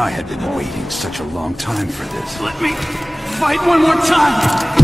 I had been waiting such a long time for this. Let me fight one more time!